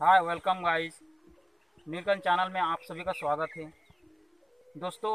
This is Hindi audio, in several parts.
Hi welcome guys. Neelkanth channel में आप सभी का स्वागत है। दोस्तों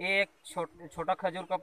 ये एक छोट, छोटा खजूर का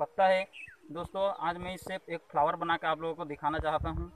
पत्ता है। दोस्तों आज मैं इससे एक फ्लावर बना के आप लोगों को दिखाना चाहता हूँ।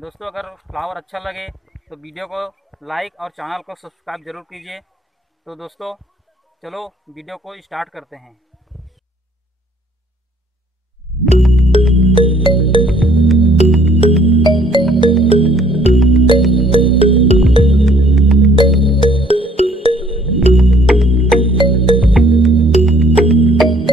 दोस्तों अगर फ्लावर अच्छा लगे तो वीडियो को लाइक और चैनल को सब्सक्राइब ज़रूर कीजिए। तो दोस्तों चलो वीडियो को स्टार्ट करते हैं।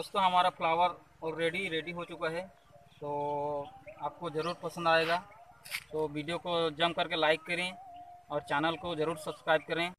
दोस्तों, हमारा फ्लावर ऑलरेडी रेडी हो चुका है। तो आपको ज़रूर पसंद आएगा। तो वीडियो को जम करके लाइक करें और चैनल को ज़रूर सब्सक्राइब करें।